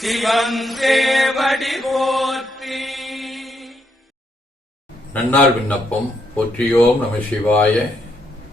சிவன் போற்றி. நன்னாள் விண்ணப்பம். போற்றியோம் நம சிவாய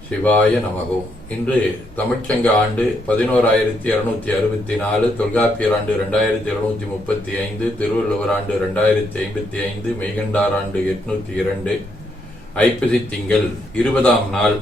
சிவாய நமகோம் இன்று தமிழ்ச்சங்க ஆண்டு பதினோராயிரத்தி இருநூத்தி அறுபத்தி நாலு தொல்காப்பியர் ஆண்டு இரண்டாயிரத்தி இருநூத்தி முப்பத்தி ஐந்து திருவள்ளுவர் ஆண்டு இரண்டாயிரத்தி ஐம்பத்தி ஐந்து மெய்கண்டார் ஆண்டு எட்நூத்தி இரண்டு ஐப்பசி திங்கள் இருபதாம் நாள்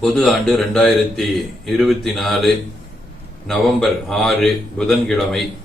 பொது ஆண்டு இரண்டாயிரத்தி இருபத்தி நாலு நவம்பர் ஆறு புதன்கிழமை.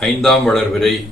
ஐந்தாம் வளர்விரை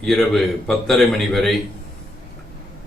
இரவு பத்தரை மணி வரை.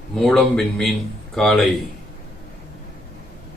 மூலம் விண்மீன் காலை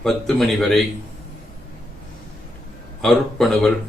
பத்து மணி வரை. அருட்பணுவல்.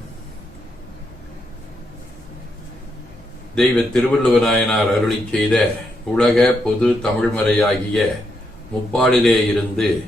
தெய்வ திருவள்ளுவநாயனார் அருளி செய்த உலக பொது தமிழ்மறையாகிய முப்பாலிலே இருந்து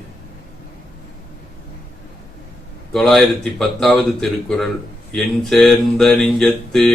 தொள்ளாயிரத்தி பத்தாவது திருக்குறள் என் சேர்ந்த நெஞ்சத்து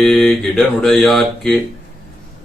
கிடனுடையார்க்கு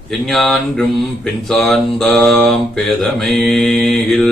எஞ்ஞான்றும் பெண் சார்ந்தாம் பேதமையில்.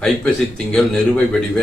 ஐப்பசி திங்கள் நிறுவை வடிவ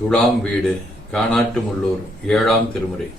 துளாம் வீடு காணாட்டு முள்ளூர் ஏழாம் திருமுறை.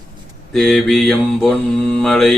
தேவியம் பொன்மலை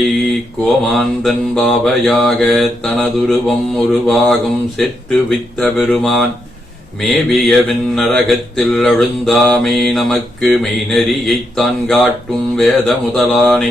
கோமாந்தன் பாவையாக தனதுருவம் உருவாகும் செட்டு வித்த பெருமான் மேவிய விண்ணரகத்தில் அழுந்தாமே நமக்கு மெய்நெறியைத்தான் காட்டும் வேத முதலானை.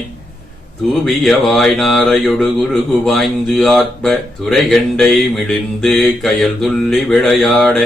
தூவிய வாய்நாரையொடு குருகு வாய்ந்து ஆற்ப துறைகண்டை மிளிர்ந்து கயல் துள்ளி விளையாட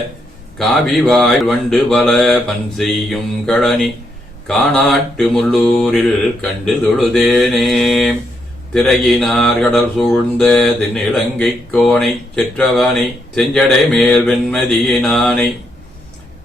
காவி வாய் வண்டு பல பன் செய்யும் கழனி காணாட்டு முள்ளூரில் கண்டு தொழுதேனே. திரையினார் கடல் சூழ்ந்த தின்னிலங்கை கோனை செற்றவனை செஞ்சடை மேல் வெண்மதியினானை.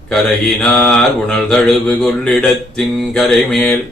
கரையினார் உணர் தழுவு கொள்ளிடத்தின் கரைமேல்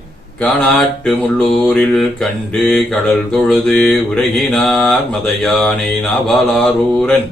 காணாட்டு முள்ளூரில் கண்டு கடல் தொழுது உரைகினார் மதையானை நாவலாரூரன்.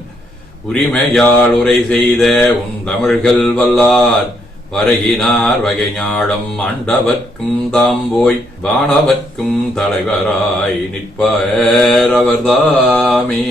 உரிமையால் உரை செய்த உன் தமிழ்கள் வல்லார். வருகினார் வகைஞாடம் ஆண்டவர்க்கும் தாம் போய் வானவர்க்கும் தலைவராய் நிற்பார் அவர்தாமே.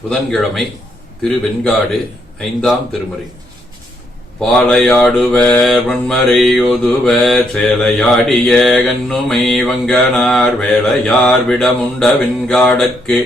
புதன்கிழமை திருவெண்காடு ஐந்தாம் திருமுறை. பாலையாடுவர் வன்மறை ஒதுவர் சேலையாடிய கண்ணுமை வங்கனார் வேலையார் விடமுண்ட வெண்காடற்கு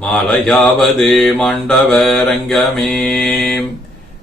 மாலையாவது மாண்டவரங்கமே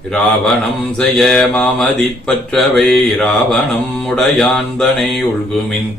இராவணம் செய்ய மாமதிப்பற்றவை ராவணம் உடையாந்தனை உள்குமின்.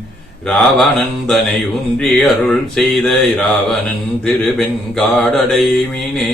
ராவணன் தனை உன்றி அருள் செய்த ராவணன் திருவெண்காடடை மீனே.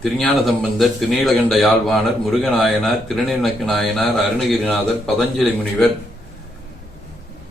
திருஞான சம்பந்தர் திருநீலகண்ட யாழ்வாணர் முருகநாயனார் திருநீலக்கு நாயனார் அருணகிரிநாதர் பதஞ்சலி முனிவர்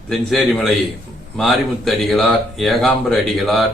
தென்சேரிமலை மாரிமுத்து அடிகளார் ஏகாம்பர அடிகளார்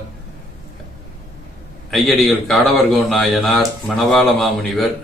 ஐயடிகள் காடவர்கோ நாயனார் மணவாள மாமுனிவர்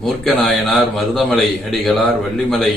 மூர்க்க நாயனார் மருதமலை அடிகளார் வள்ளிமலை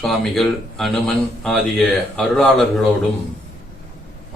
சுவாமிகள் அனுமன் ஆகிய அருளாளர்களோடும்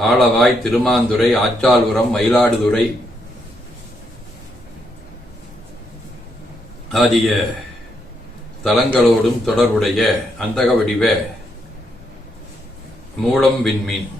ஆளவாய் திருமாந்துறை ஆச்சால்புரம் மயிலாடுதுறை ஆகிய தலங்களோடும் தொடர்புடைய அந்தக வடிவ மூலம் விண்மீன்.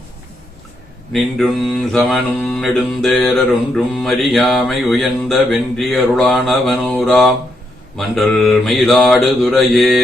நின்றும் சமனும் நெடுந்தேரொன்றும் அறியாமை உயர்ந்த வென்றி அருளானவனூராம் மன்றல் மயிலாடு துறையே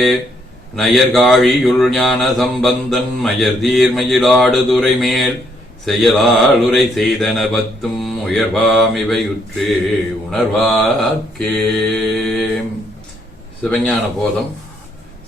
நயர்காழியுள் ஞான சம்பந்தன் மயர்தீர் மயிலாடு துறை மேல் செயலால் உரை செய்தன பத்தும் உயர்வாம் இவையுற்று உணர்வாக்கே. சிவஞான போதம்.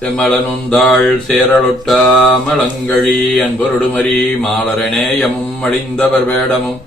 செம்மலனுந்தாள் சேரலொட்டா மலங்கழி அன்பொருடுமரி மாலரநேயமும் அழிந்தவர் வேடமும்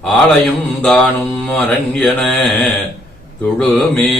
ஆலயம் தானும் அரண்யன தொழுமே.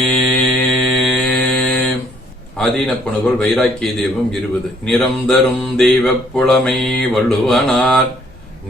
ஆதீனப்பணுகள் வைராக்கிய தெய்வம் இருபது. நிறம் தரும் தெய்வப் புலமை வள்ளுவனார்.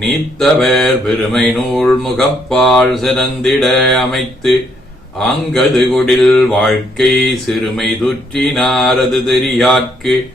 நீத்தவர் பெருமை நூல் முகப்பால் சிறந்திட அமைத்து ஆங்கது குடில் வாழ்க்கை சிறுமை துற்றினாரது தெரியாக்கு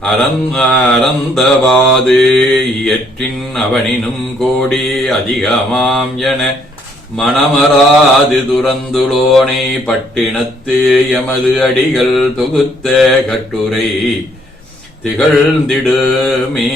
அறந்தவாது இயற்றின் அவனினும் கோடி அதிகமாம் என மணமராது துறந்துளோனை பட்டினத்து எமது அடிகள் தொகுத்த கட்டுரை திகழ்ந்திடுமே.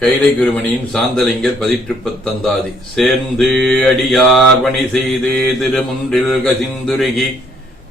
கைலை குருமணியின் சாந்தலிங்கர் பதிற்று பத்தந்தாதி சேர்ந்து அடியார் பணி செய்து திருமுன்றில் கசிந்துருகி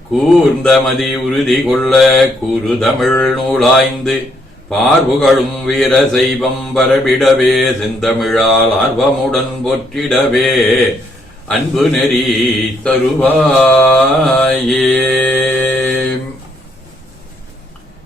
கூர்ந்த மதி உறுதி கொள்ள கூறு தமிழ் நூலாய்ந்து பார்புகளும் வீர செய்வம் பரவிடவே செந்தமிழால் ஆர்வமுடன் போற்றிடவே அன்பு நெறி தருவாயே.